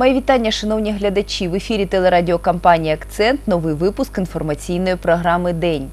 Мої вітання, шановні глядачі. В ефірі телерадіокампанії Акцент. Новий випуск інформаційної програми День.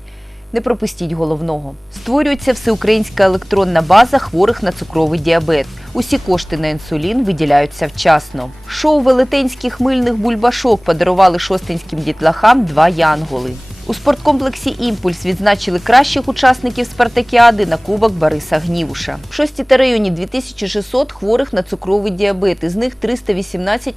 Не пропустіть головного. Створюється всеукраїнська електронна база хворих на цукровий діабет. Усі кошти на інсулін виділяються вчасно. Шоу велетенських мильних бульбашок подарували шостинським дітлахам два янголи. У спорткомплексі Імпульс відзначили кращих учасників спартакіади на кубок Бориса Гнівуша. В шості та районі 2600 хворих на цукровий діабет, із них 318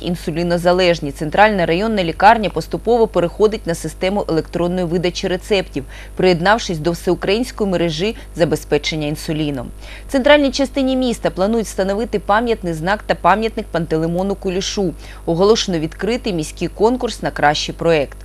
інсулінозалежні. Центральна районна лікарня поступово переходить на систему електронної видачі рецептів, приєднавшись до всеукраїнської мережі забезпечення інсуліном. В центральній частині міста планують встановити пам'ятний знак та пам'ятник Пантелеймону Кулішу. Оголошено відкритий міський конкурс на кращий проект.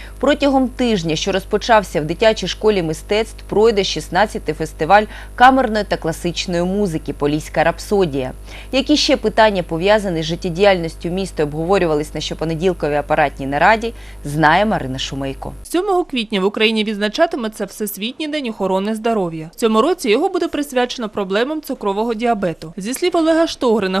Протягом тижня, що розпочався в дитячій школі мистецтв, пройде 16-й фестиваль камерної та класичної музики Поліська рапсодія. Які ще питання пов'язані з життєдіяльністю міста обговорювались на щопонеділковій апаратній нараді, знає Марина Шумейко. 7 квітня в Україні відзначатиметься Всесвітній день охорони здоров'я. В цьому році його буде присвячено проблемам цукрового діабету. Зі слів Олега Штогрина,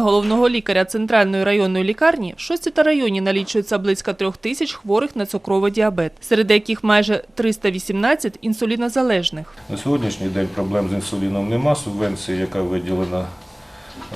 головного лікаря Центральної районної лікарні, в шості та районі налічується близько трьох тисяч хворих на цукровий діабет, серед яких майже 318 інсулінозалежних. На сьогоднішній день проблем з інсуліном нема. Субвенція, яка виділена,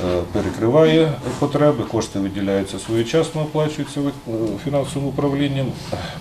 е, перекриває потреби, кошти виділяються своєчасно, оплачуються е, фінансовим управлінням.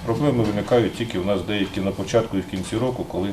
Проблеми виникають тільки в нас деякі на початку і в кінці року, коли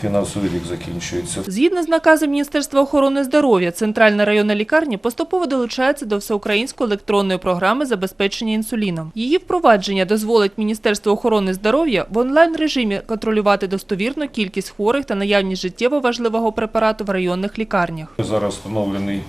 фінансовий рік закінчується. Згідно з наказом Міністерства охорони здоров'я, Центральна районна лікарня поступово долучається до всеукраїнської електронної програми забезпечення інсуліном. Її впровадження дозволить Міністерству охорони здоров'я в онлайн режимі контролювати достовірну кількість хворих та наявність життєво важливого препарату в районних лікарнях. Зараз встановлений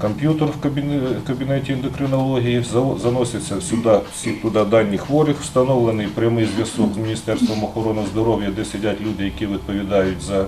комп'ютер в кабінеті ендокринології, заносяться сюди всі туди дані хворих, встановлений прямий зв'язок з Міністерством охорони здоров'я, де сидять люди, які відповідають за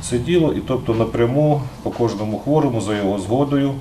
це діло. І тобто напряму по кожному хворому за його згодою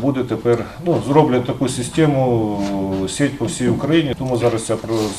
буде тепер ну, зроблять таку систему е, сеть по всій Україні. Тому зараз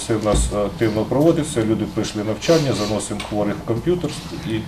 це в нас активно проводиться. Люди пройшли навчання, заносимо хворих в комп'ютер і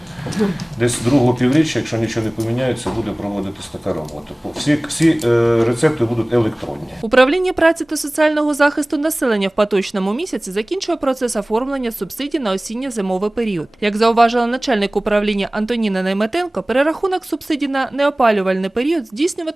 десь другого півріччя, якщо нічого не поміняється, буде проводитись така робота. Всі, всі е, рецепти будуть електронні. Управління праці та соціального захисту населення в поточному місяці закінчує процес оформлення субсидій на осінньо-зимовий період. Як зауважила начальник управління Антоніна Найметенко, перерахунок субсидій на неопалювальний період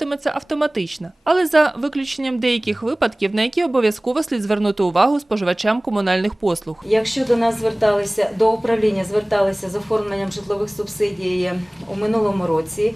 здійснюватиметься автоматично, але за виключенням деяких випадків, на які обов'язково слід звернути увагу споживачам комунальних послуг. Якщо до нас зверталися до управління, зверталися з оформленням житлових субсидій у минулому році,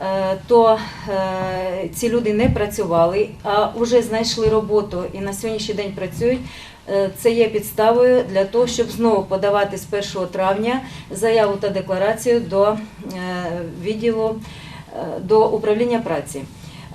е, то е, ці люди не працювали, а вже знайшли роботу і на сьогоднішній день працюють. е, Це є підставою для того, щоб знову подавати з 1 травня заяву та декларацію до відділу до управління праці.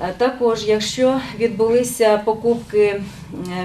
Е, Також, якщо відбулися покупки е,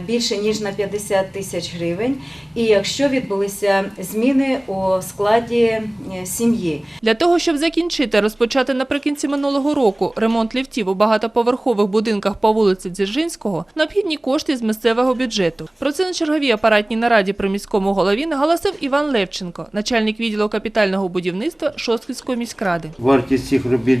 більше ніж на 50 тисяч гривень, і якщо відбулися зміни у складі е, сім'ї, Для того, щоб закінчити розпочати наприкінці минулого року ремонт ліфтів у багатоповерхових будинках по вулиці Дзержинського, необхідні кошти з місцевого бюджету. Про це на черговій апаратній нараді при міському голові наголосив Іван Левченко, начальник відділу капітального будівництва Шостківської міськради. Вартість цих робіт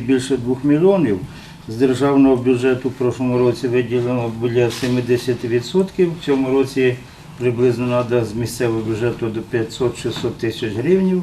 більше 2 мільйонів. З державного бюджету в прошлому році виділено біля 70%. В цьому році приблизно треба з місцевого бюджету до 500-600 тисяч гривень.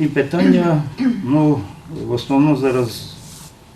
І питання, ну, в основному зараз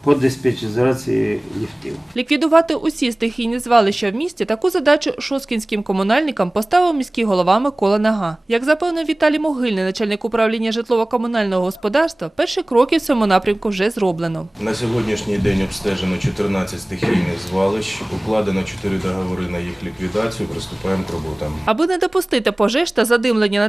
по диспетчеризації ліфтів. Ліквідувати усі стихійні звалища в місті таку задачу шоскінським комунальникам поставив міський голова Микола Нага. Як запевнив Віталій Могильний, начальник управління житлово-комунального господарства, перші кроки в цьому напрямку вже зроблено. На сьогоднішній день обстежено 14 стихійних звалищ, укладено 4 договори на їх ліквідацію, приступаємо к роботам. Аби не допустити пожеж та задимлення на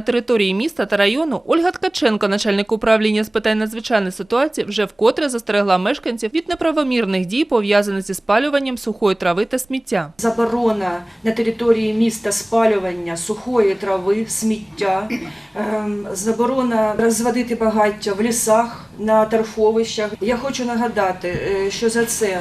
території міста та району, Ольга Ткаченко, начальник управління з питань надзвичайної ситуації, вже вкотре застерегла мешканців від неправомірних дій, пов'язаних зі спалюванням сухої трави та сміття. Заборона на території міста спалювання сухої трави, сміття, ем, заборона розводити багаття в лісах, на торфовищах. Я хочу нагадати, е, що за це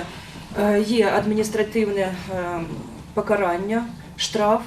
е, є адміністративне ем, покарання, штраф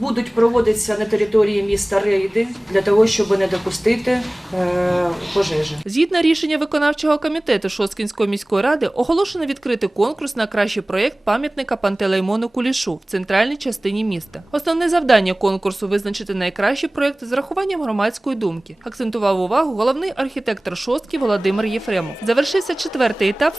Будуть проводитися на території міста рейди для того, щоб не допустити е, пожежі. Згідно рішення виконавчого комітету Шосткінської міської ради, оголошено відкрити конкурс на кращий проєкт пам'ятника Пантелеймону Кулішу в центральній частині міста. Основне завдання конкурсу визначити найкращий проєкт з урахуванням громадської думки. Акцентував увагу головний архітектор Шостки Володимир Єфремов. Завершився четвертий етап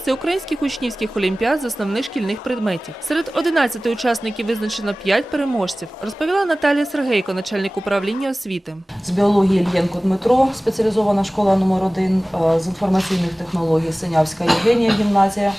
всеукраїнських учнівських олімпіад з основних шкільних предметів. Серед 11 учасників визначено 5 переможців, розповіла Наталія Сергейко, начальник управління освіти. З біології Ільєнко Дмитро, спеціалізована школа номер 1 з інформаційних технологій Синявська Євгенія гімназія,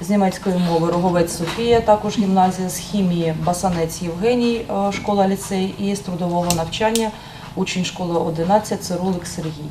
з німецької мови Роговець Софія, також гімназія, з хімії Басанець Євгеній, е, школа ліцей і з трудового навчання учень школи 11 Цирулик Сергій.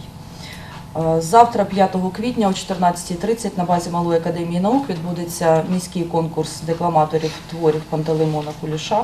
Е, Завтра, 5 квітня о 14.30 на базі Малої академії наук відбудеться міський конкурс декламаторів творів Пантелеймона Куліша.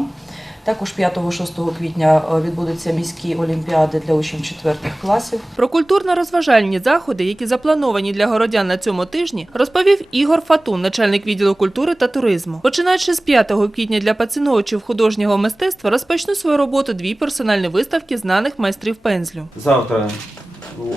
Також 5-6 квітня е, відбудуться міські олімпіади для учнів 4 класів. Про культурно-розважальні заходи, які заплановані для городян на цьому тижні, розповів Ігор Фатун, начальник відділу культури та туризму. Починаючи з 5 квітня для поціновувачів художнього мистецтва, розпочнуть свою роботу дві персональні виставки знаних майстрів пензлю. Завтра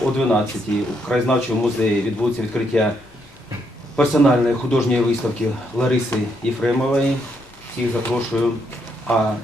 о 12-й у краєзнавчому музеї відбудеться відкриття персональної художньої виставки Лариси Єфремової. Всіх запрошую. А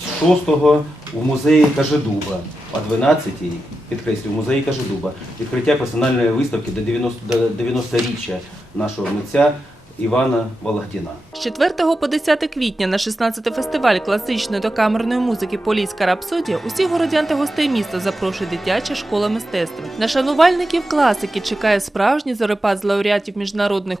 е, 6-го у музеї Кажедуба, о 12-й, підкреслюю, в музеї Кажедуба, відкриття персональної виставки до 90 до 90-річчя нашого митця Івана Вологдіна. З 4 по 10 квітня на 16 фестиваль класичної та камерної музики Поліська рапсодія усіх городян та гостей міста запрошує дитяча школа мистецтва. На шанувальників класики чекає справжній зорепад з лауреатів міжнародних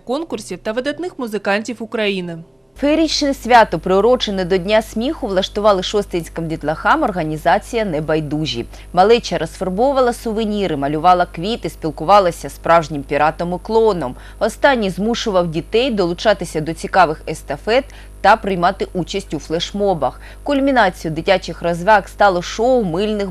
конкурсів та видатних музикантів України. Феєрічне свято, приурочене до Дня сміху, влаштували шостинським дітлахам організація «Небайдужі». Малеча розфарбовувала сувеніри, малювала квіти, спілкувалася з справжнім піратом і клоуном. Останній змушував дітей долучатися до цікавих естафет та приймати участь у флешмобах. Кульмінацією дитячих розваг стало шоу мильних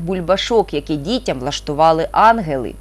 бульбашок, яке дітям влаштували ангели.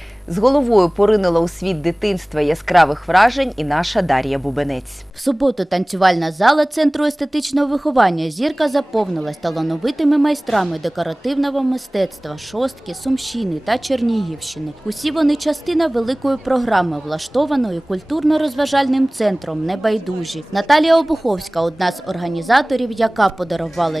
З головою поринула у світ дитинства яскравих вражень і наша Дар'я Бубенець. В суботу танцювальна зала Центру естетичного виховання Зірка заповнилась талановитими майстрами декоративного мистецтва Шостки, Сумщини та Чернігівщини. Усі вони частина великої програми, влаштованої культурно-розважальним центром Небайдужі. Наталія Обуховська одна з організаторів, яка подарувала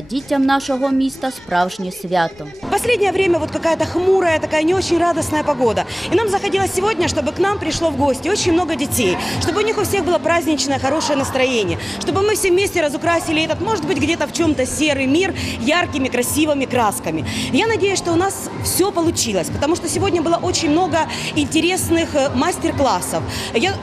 дітям нашого міста справжнє свято. В последнее время вот какая-то хмурая, такая не очень радостная погода. И нам захотелось сегодня, чтобы к нам пришло в гости очень много детей, чтобы у них у всех было праздничное, хорошее настроение, чтобы мы все вместе разукрасили этот, может быть, где-то в чем-то серый мир яркими, красивыми красками. Я надеюсь, что у нас все получилось, потому что сегодня было очень много интересных э, мастер-классов. Я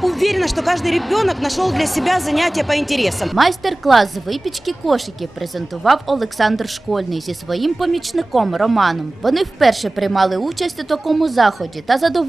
уверена, что каждый ребенок нашел для себя занятие по интересам. Майстер-клас з випічки кошиків презентував Олександр Школьний зі своїм помічником Романом. Вони вперше приймали участь у такому заході та задоволені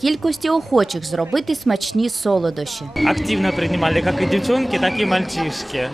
кількості охочих зробити смачні солодощі. активно принимали как и девчонки, так и мальчишки.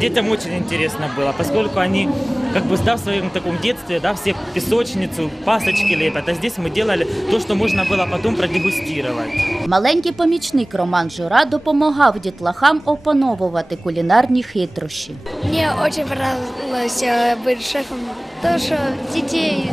Детям очень интересно было, поскольку они, как бы сдав в своем таком детстве, да, все песочницу, пасочки лепят, а здесь мы делали то, что можно было потом продегустировать. Маленький помічник Роман Жура допомагав дітлахам опановувати кулінарні хитрощі. Мне очень понравилось э, быть шефом. То, что детей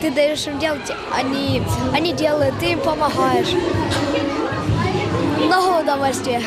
ты даешь им делать, они, они делают, ты им помогаешь. Много удовольствия.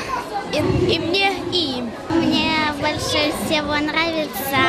И, и мне, и им. Мне больше всего нравится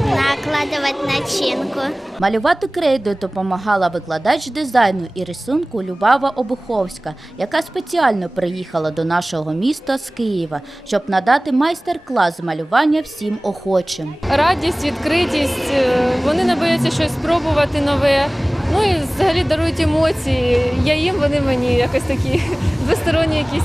накладывать начинку. Малювати крейдою допомагала викладач дизайну і рисунку Любава Обуховська, яка спеціально приїхала до нашого міста з Києва, щоб надати майстер-клас з малювання всім охочим. радість, відкритість. е, Вони не бояться щось спробувати нове. Ну і взагалі дарують емоції. Я їм, вони мені якось такі двосторонні якийсь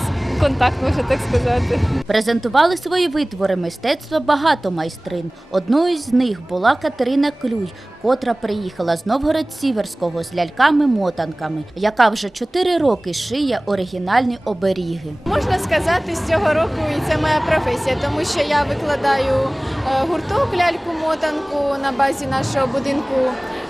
контакт, можна так сказати. Презентували свої витвори мистецтва багато майстрин. Одною з них була Катерина Клюй, котра приїхала з Новгород-Сіверського з ляльками-мотанками, яка вже чотири роки шиє оригінальні оберіги. Можна сказати, з цього року і це моя професія, тому що я викладаю е, гурток ляльку-мотанку на базі нашого будинку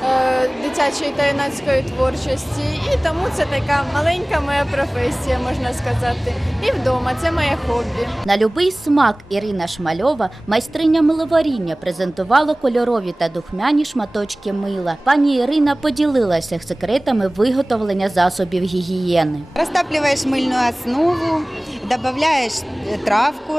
е, дитячої та юнацької творчості. І тому це така маленька моя професія, можна сказати. І вдома це моє хобі. На любий смак Ірина Шмальова, майстриня миловаріння, презентувала кольорові та духмяні шматочки мила. Пані Ірина поділилася секретами виготовлення засобів гігієни. Растапливаешь мыльную основу, добавляешь э, травку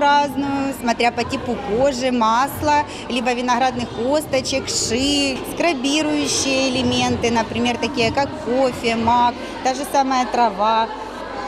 разную, смотря по типу кожи, масло, либо виноградных косточек, ши, скрабирующие элементы, например, такие как кофе, мак, та же самая трава.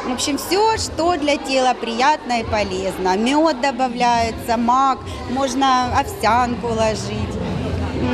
В общем, все, что для тела приятно и полезно. Мед добавляется, мак, можно овсянку ложить.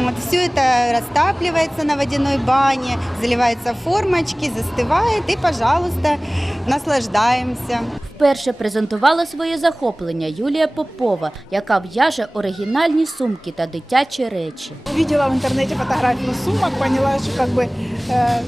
Вот, все это растапливается на водяной бане, заливается в формочки, застывает и, пожалуйста, наслаждаемся. Вперше презентувала своє захоплення Юлія Попова, яка в'яже оригінальні сумки та дитячі речі. Увидела в интернете фотографию сумок, поняла, что как бы э,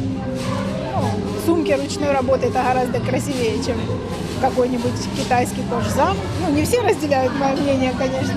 ну, сумки ручной работы это гораздо красивее, чем какой-нибудь китайский кожзам. Ну, не все разделяют мое мнение, конечно.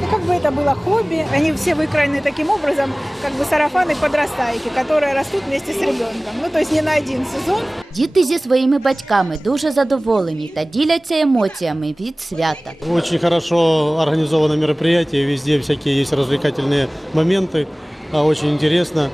но, ну, как бы это было хобби. Они все выкроены таким образом, как бы сарафаны подрастайки, которые растут вместе с ребенком. Ну, то есть не на один сезон. Діти зі своїми батьками дуже задоволені та діляться емоціями від свята. Очень хорошо организовано мероприятие, везде всякие есть развлекательные моменты, а, очень интересно.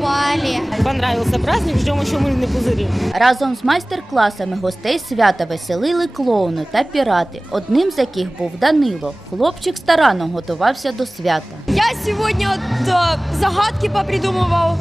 там выступали. Понравился праздник, ждем еще мыльные пузыри. Разом з майстер-класами гостей свята веселили клоуни та пірати, одним з яких був Данило. Хлопчик старанно готувався до свята. Я сегодня вот, э, загадки попридумывал.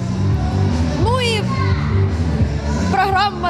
Ну и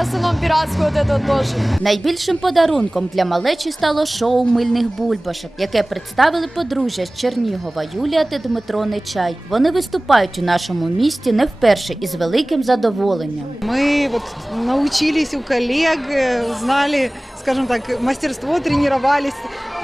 программу в основном пиратскую вот эту вот тоже. Найбільшим подарунком для малечі стало шоу мильних бульбашок, яке представили подружжя з Чернігова Юлія та Дмитро Нечай. Вони виступають у нашому місті не вперше і з великим задоволенням. Мы вот научились у коллег, э, узнали, скажем так, мастерство, тренировались.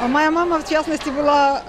А моя мама, в частности, была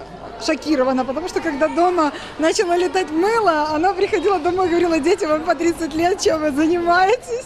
шокирована, потому что когда дома начало летать мыло, она приходила домой и говорила, дети, вам по 30 лет, чем вы занимаетесь?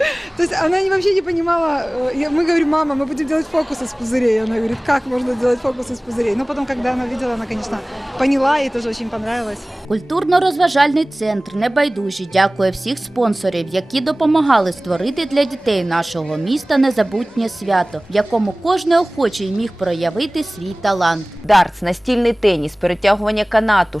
То есть она не- вообще не понимала, э, я- мы говорим, мама, мы будем делать фокусы с пузырей. Она говорит, как можно делать фокусы с пузырей? Но потом, когда она видела, она, конечно, поняла, ей тоже очень понравилось. Культурно-розважальний центр Небайдужі дякує всіх спонсорів, які допомагали створити для дітей нашого міста незабутнє свято, в якому кожен охочий міг проявити свій талант. Дартс, настільний теніс, перетягування канату,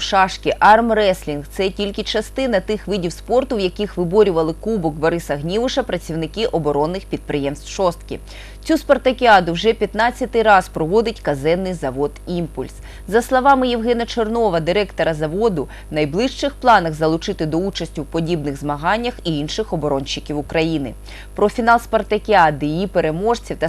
шашки, армреслінг – це тільки частина тих видів спорту, в яких виборювали кубок Бориса Гнівуша працівники оборонних підприємств «Шостки». Цю спартакіаду вже 15-й раз проводить казенний завод «Імпульс». За словами Євгена Чернова, директора заводу, в найближчих планах залучити до участі в подібних змаганнях і інших оборонщиків України. Про фінал спартакіади, її переможців та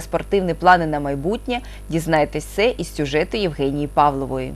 спортивні плани на майбутнє дізнайтесь все із сюжету Євгенії Павлової.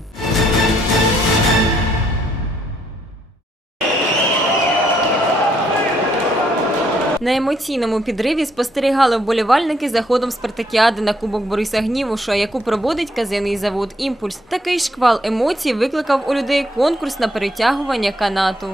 На емоційному підриві спостерігали вболівальники за ходом спартакіади на Кубок Бориса Гнівуша, яку проводить казиний завод Імпульс. Такий шквал емоцій викликав у людей конкурс на перетягування канату.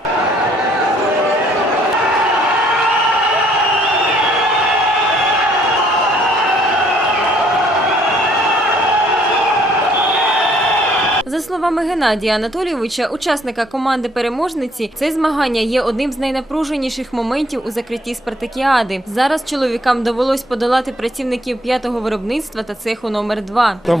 Словами Геннадія Анатолійовича, учасника команди переможниці, це змагання є одним з найнапруженіших моментів у закритті спартакіади. Зараз чоловікам довелось подолати працівників п'ятого виробництва та цеху номер 2 Там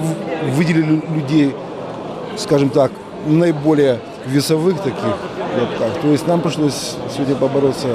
выделили людей, скажем так, наиболее весовых таких. То есть нам пришлось сегодня побороться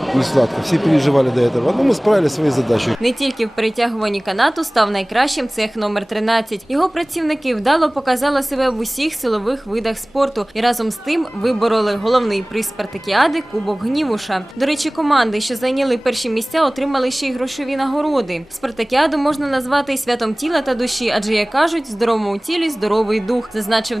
не сладко. Все переживали до этого. Но мы справили свои задачи. Не тільки в перетягуванні канату став найкращим цех номер 13. Його працівники вдало показали себе в усіх силових видах спорту і разом з тим вибороли головний приз спартакіади Кубок Гнівуша. До речі, команди, що зайняли перші місця, отримали ще й грошові нагороди. Спартакіаду можна назвати й святом тіла та душі, адже як кажуть, здоровому тілі здоровий дух, зазначив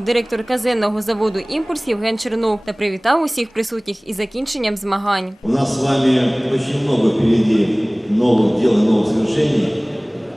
директор казенного заводу Імпульс Євген Чернов та привітав усіх присутніх із закінченням змагань. У нас с вами очень много впереди новых дел и новых свершений.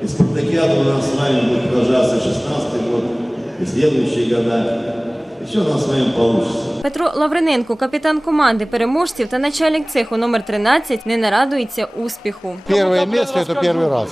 И спартакиад у нас с вами будет продолжаться 16 год и следующие года И все у нас с вами получится. Петро Лавриненко, капітан команди переможців та начальник цеху номер 13, не нарадується успіху. Первое место это первый раз.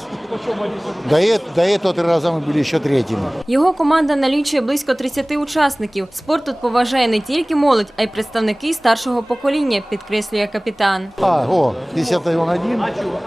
До, э- до этого три раза мы были еще третьими. Його команда налічує близько 30 учасників. Спорт тут поважає не тільки молодь, а й представники старшого покоління, підкреслює капітан. А, о, 50 он один.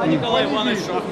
Николай Иванович шахмат.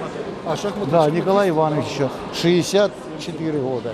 А шахмат? Да, Николай Иванович еще. 64 года.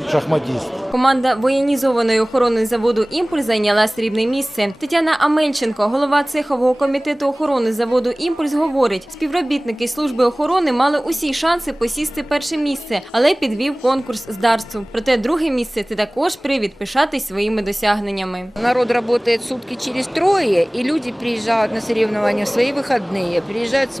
Шахматист. Команда воєнізованої охорони заводу «Імпульс» зайняла срібне місце. Тетяна Аменченко, голова цехового комітету охорони заводу «Імпульс», говорить, співробітники служби охорони мали усі шанси посісти перше місце, але підвів конкурс з дарству. Проте друге місце – це також привід пишатись своїми досягненнями. Народ работает сутки через трое, и люди приезжают на соревнования в свои выходные, приезжают с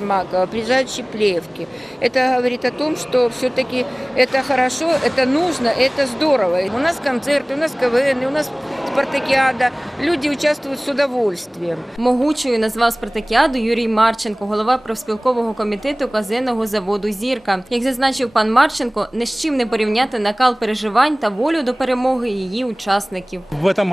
Макова, приезжают с Щеплевки. Это говорит о том, что все-таки это хорошо, это нужно, это здорово. У нас концерты, у нас КВН, у нас спартакиада. Люди участвуют с удовольствием. Могучою назвав спартакіаду Юрій Марченко, голова профспілкового комітету казенного заводу «Зірка». Як зазначив пан Марченко, не з чим не порівняти накал переживань та волю до перемоги її учасників. В этом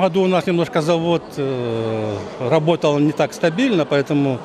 году у нас немножко завод э, работал не так стабильно, поэтому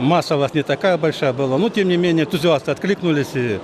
массовость не такая большая была. Но тем не менее энтузиасты откликнулись и, м,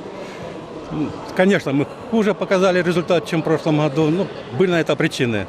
конечно, мы хуже показали результат, чем в прошлом году. Ну, были на это причины.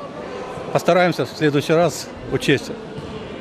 Постараемся в следующий раз учесть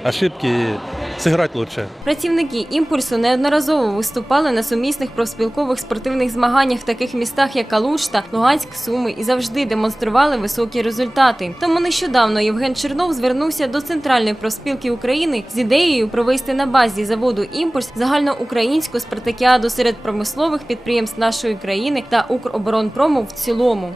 ошибки и сыграть лучше. Працівники імпульсу неодноразово виступали на сумісних профспілкових спортивних змаганнях в таких містах, як Калушта, Луганськ, Суми, і завжди демонстрували високі результати. Тому нещодавно Євген Чернов звернувся до Центральної профспілки України з ідеєю провести на базі заводу імпульс загальноукраїнську спартакіаду серед промислових підприємств нашої країни та Укроборонпрому в цілому.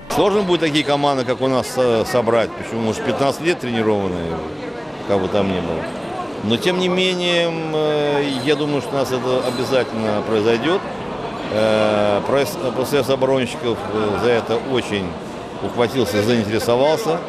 Сложно будет такие команды, как у нас, э, собрать. Почему? Может, 15 лет тренированные, как бы там ни было. Но, тем не менее, э, я думаю, что у нас это обязательно произойдет. Э, пресс- Профсоюз оборонщиков э, за это очень ухватился, заинтересовался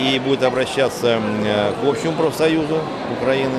и, будет обращаться э, к общему профсоюзу Украины,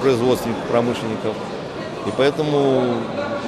производственников, промышленников. И поэтому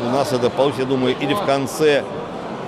у нас это получится, я думаю, или в конце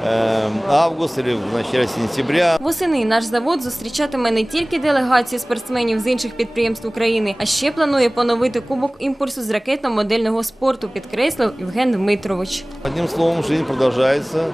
э, або или в начале сентября. Восени наш завод зустрічатиме не тільки делегацію спортсменів з інших підприємств України, а ще планує поновити кубок імпульсу з ракетно-модельного спорту, підкреслив Євген Дмитрович. Одним словом, життя продовжується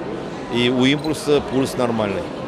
і у імпульсу пульс нормальный.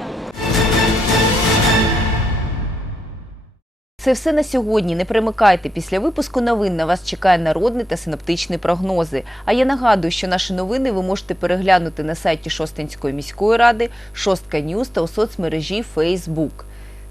Це все на сьогодні. Не примикайте. Після випуску новин на вас чекає народний та синоптичний прогнози. А я нагадую, що наші новини ви можете переглянути на сайті Шостинської міської ради, Шостка Ньюз та у соцмережі Фейсбук.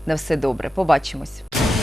На все добре. Побачимось. –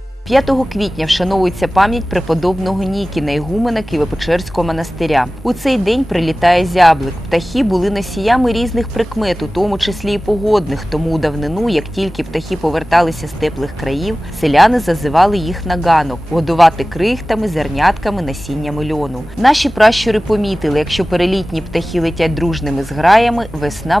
5 квітня вшановується пам'ять преподобного Нікіна, ігумена Києво-Печерського монастиря. У цей день прилітає зяблик. Птахи були носіями різних прикмет, у тому числі і погодних. Тому у давнину, як тільки птахи поверталися з теплих країв, селяни зазивали їх на ганок годувати крихтами, зернятками, насіннями льону. Наші пращури помітили, якщо перелітні птахи летять дружними зграями, весна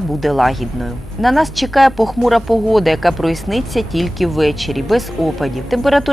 буде лагідною. На нас чекає похмура погода, яка проясниться тільки ввечері, без опадів.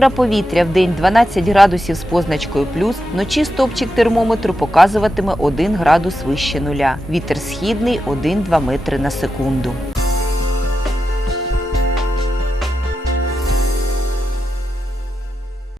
Температура повітря в день 12 градусів з позначкою плюс, вночі стопчик термометру показуватиме 1 градус вище нуля. Вітер східний 1-2 метри на секунду.